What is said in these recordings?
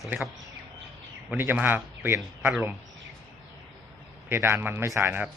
สวัสดีครับ วันนี้จะมาเปลี่ยนพัดลม เพดานมันไม่สายนะครับ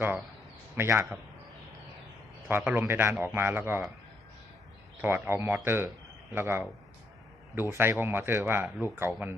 ก็ไม่ยากครับ ถอดพัดลมเพดานออกมาแล้วก็ ถอดเอามอเตอร์ แล้วก็ดูไซส์ของมอเตอร์ว่าลูกเก่ามัน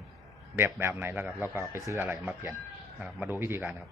แบบแบบไหนแล้วครับ แล้วก็ไปซื้ออะไรมาเปลี่ยนนะครับมาดูวิธีการครับ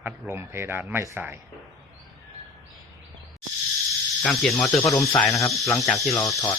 พัดลมเพดานไม่สาย การเปลี่ยนมอเตอร์พัดลมสายนะครับ หลังจากที่เราถอด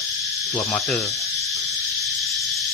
ตัวมอเตอร์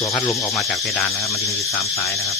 ตัวพัดลมออกมาจากเพดานนะครับ มันจะมีสามสายนะครับ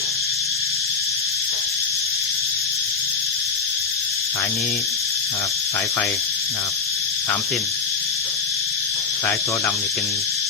สายนี้นะครับ สายไฟนะครับสามเส้น สายตัวดำนี่เป็น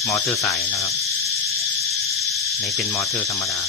มอเตอร์สายนะครับนี่เป็นมอเตอร์ธรรมดา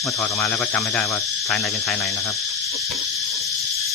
เมื่อถอดออกมาแล้วก็จำไม่ได้ว่าสายไหนเป็นสายไหนนะครับ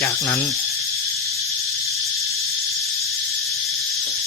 จากนั้น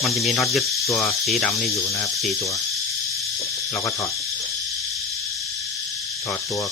มันจะมีน็อตยึดตัวสีดำนี่อยู่นะครับสี่ตัว เราก็ถอด ถอดตัว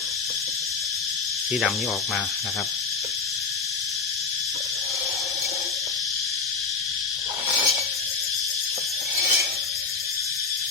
สีดำนี้ออกมานะครับ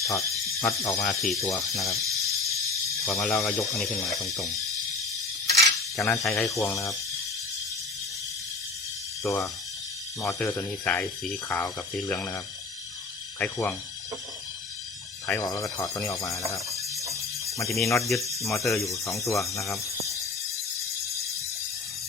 ถอดน็อตออกมาสี่ตัวนะครับถอดมาแล้วก็ยกอันนี้ขึ้นมาตรงๆ จากนั้นใช้ไขควงนะครับ ตัวมอเตอร์ตัวนี้สายสีขาวกับสีเหลืองนะครับ ไขควง ไขออกแล้วก็ถอดตัวนี้ออกมานะครับ มันจะมีน็อตยึดมอเตอร์อยู่สองตัวนะครับ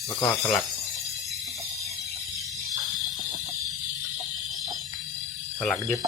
แล้วก็สลัก สลักยึด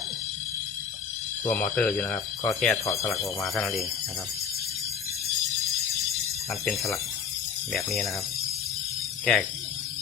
ตัวมอเตอร์อยู่นะครับ ก็แค่ถอดสลักออกมาเท่านั้นเองนะครับ มันเป็นสลักแบบนี้นะครับ แค่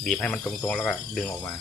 บีบให้มันตรงๆ แล้วก็ดึงออกมา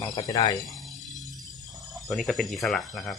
มันก็จะได้ ตัวนี้ก็เป็นอิสระนะครับ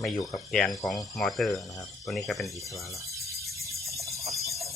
ไม่อยู่กับแกนของมอเตอร์นะครับ ตัวนี้ก็เป็นอิสระแล้ว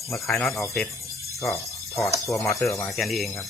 เมื่อคลายน็อตออกเสร็จก็ถอดตัวมอเตอร์ออกมาแค่นี้เองครับ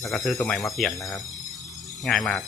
แล้วก็ซื้อตัวใหม่มาเปลี่ยนนะครับ ง่ายมาก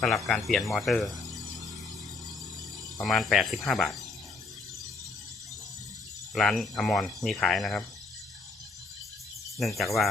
สำหรับการเปลี่ยนมอเตอร์ ประมาณแปดสิบห้าบาท ร้านอมรมีขายนะครับ เนื่องจากว่า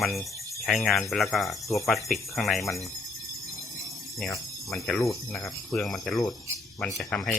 มันใช้งานไปแล้วก็ตัวพลาสติกข้างในมันเนี่ยครับ มันจะรูดนะครับเฟืองมันจะรูด มันจะทำให้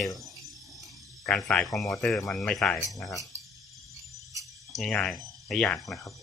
การสายของมอเตอร์มันไม่สายนะครับ ง่ายๆไม่ยากนะครับ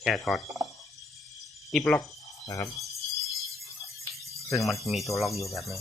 แค่ถอดกิ๊บล็อกนะครับ ซึ่งมันมีตัวล็อกอยู่แบบนี้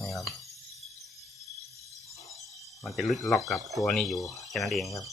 นี่ครับมันจะลึกล็อกกับตัวนี้อยู่แค่นั้นเองครับ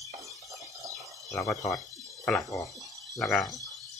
เราก็ถอดสลักออก แล้วก็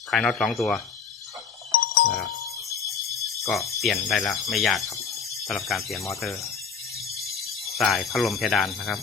คลายน็อตสองตัวนะครับก็เปลี่ยนได้ละไม่ยากครับสำหรับการเปลี่ยนมอเตอร์ สายพัดลมเพดานนะครับ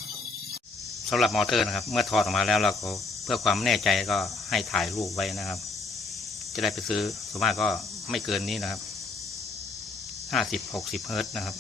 สำหรับมอเตอร์นะครับ เมื่อถอดออกมาแล้วเราก็เพื่อความแน่ใจก็ให้ถ่ายรูปไว้นะครับ จะได้ไปซื้อส่วนมากก็ไม่เกินนี้นะครับห้าสิบหกสิบเฮิร์ตนะครับ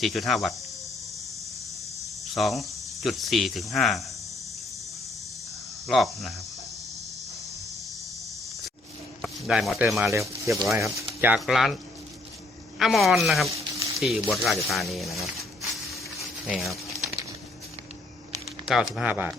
สี่จุดห้าวัตต์สองจุดสี่ถึงห้ารอบนะครับ ได้มอเตอร์มาแล้วเรียบร้อยครับ จากร้านอมรนนะครับ ที่บนราชธานีนะครับนี่ครับเก้าสิบห้าบาท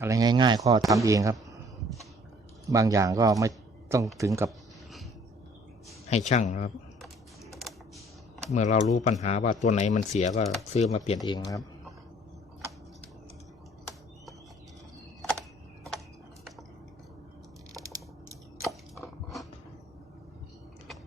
อะไรง่ายๆก็ทำเองครับ บางอย่างก็ไม่ต้องถึงกับให้ช่างครับ เมื่อเรารู้ปัญหาว่าตัวไหนมันเสียก็ซื้อมาเปลี่ยนเองนะครับ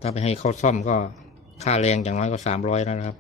ถ้าไปให้เขาซ่อมก็ค่าแรงอย่างน้อยก็สามร้อยแล้วนะครับ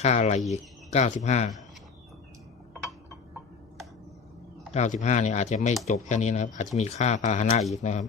ค่าอะไรอีกเก้าสิบห้าเก้าสิบห้าเนี่ยอาจจะไม่จบแค่นี้นะครับ อาจจะมีค่าพาหนะอีกนะครับ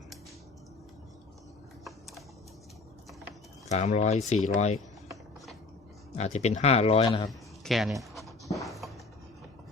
สามร้อยสี่ร้อยอาจจะเป็นห้าร้อยนะครับ แค่เนี้ย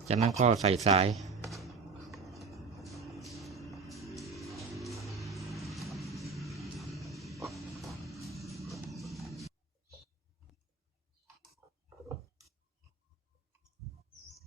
จากนั้นก็ใส่สาย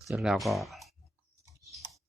เสร็จแล้วก็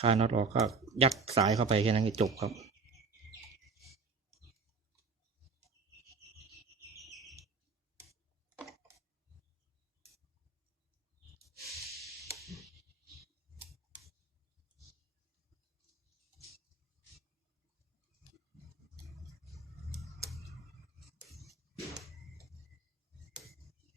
คลายน็อตออกก็ยัดสายเข้าไปแค่นั้นก็จบครับ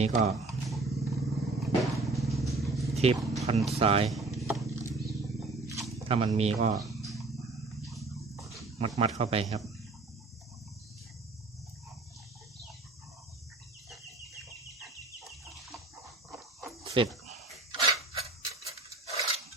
นี้ก็เทปพันสาย ถ้ามันมีก็ มัดมัดเข้าไปครับ เสร็จ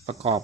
ประกอบ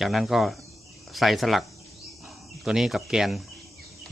จากนั้นก็ใส่สลักตัวนี้กับแกน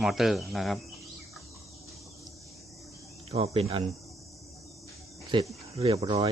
มอเตอร์นะครับ ก็เป็นอันเสร็จเรียบร้อย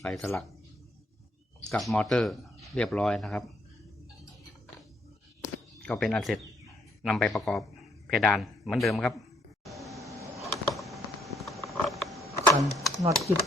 ใส่สลักกับมอเตอร์เรียบร้อยนะครับ ก็เป็นอันเสร็จนำไปประกอบ ดานเหมือนเดิมครับกันน็อตจิด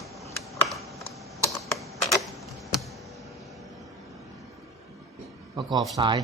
ประกอบสาย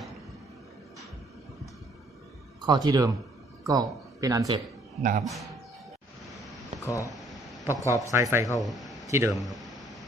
เข้าที่เดิมก็เป็นอันเสร็จนะครับ ก็ประกอบสายไฟเข้าที่เดิมครับ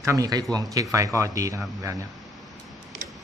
ถ้ามีไขควงเช็คไฟก็ดีนะครับแบบเนี้ย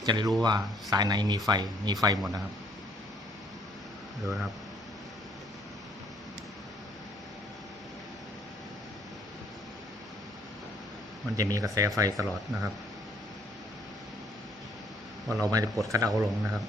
จะได้รู้ว่าสายไหนมีไฟมีไฟหมดนะครับดูนะครับ มันจะมีกระแสไฟตลอดนะครับเพราะเราไม่ได้กดคัดเอาลงนะครับ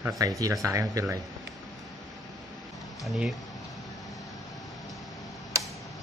ถ้าใส่ทีละสายมันเป็นไร อันนี้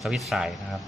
สวิตช์สายนะครับ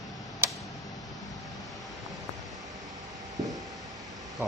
ก็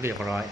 เรียบร้อย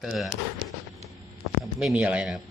เตอร์ ไม่มีอะไรนะครับ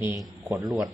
มีขดลวด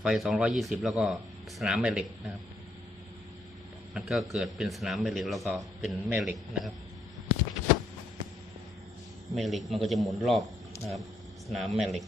ไฟ 220 แล้วก็สนามแม่เหล็กนะครับ มันก็เกิดเป็นสนามแม่เหล็กแล้วก็เป็นแม่เหล็กนะครับ แม่เหล็กมันก็จะหมุนรอบนะครับ สนามแม่เหล็ก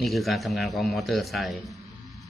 นี่คือการทำงานของมอเตอร์ไซค์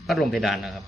พัดลมเพดานนะครับ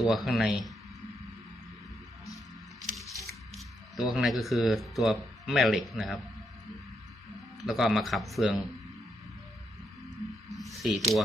ตัวข้างใน ตัวข้างในก็คือตัวแม่เหล็กนะครับ แล้วก็มาขับเฟืองสี่ตัว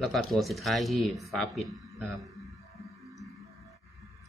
แล้วก็ตัวสุดท้ายที่ฝาปิดนะครับ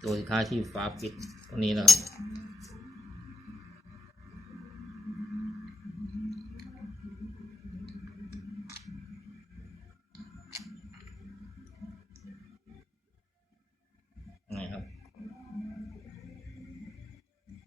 ตัวสุดท้ายที่ฝาปิดตัวนี้นะครับนะครับ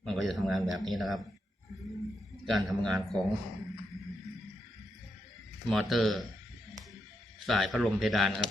มันก็จะทำงานแบบนี้นะครับ การทำงานของมอเตอร์สายพัดลมเพดานครับ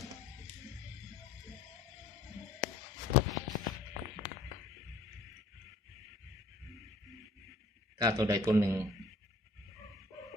ถ้าตัวใดตัวหนึ่ง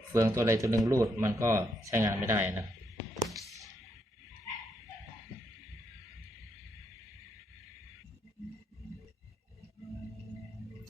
เฟืองตัวใดตัวหนึ่งรูดมันก็ใช้งานไม่ได้นะ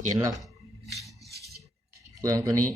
เห็นแล้วเฟืองตัวนี้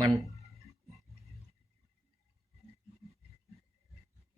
มัน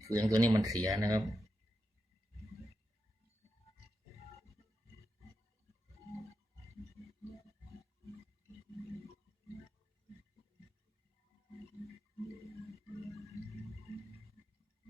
เฟืองตัวนี้มันเสียนะครับ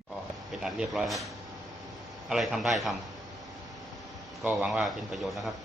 ก็เป็นอันเรียบร้อยครับ อะไรทำได้ทำ ก็หวังว่าเป็นประโยชน์นะครับ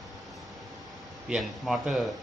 เปลี่ยนมอเตอร์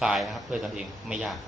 สายนะครับด้วยตนเองไม่ยาก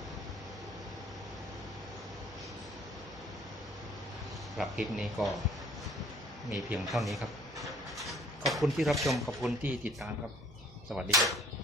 สำหรับคลิปนี้ก็มีเพียงเท่านี้ครับ ขอบคุณที่รับชมขอบคุณที่ติดตามครับ สวัสดีครับ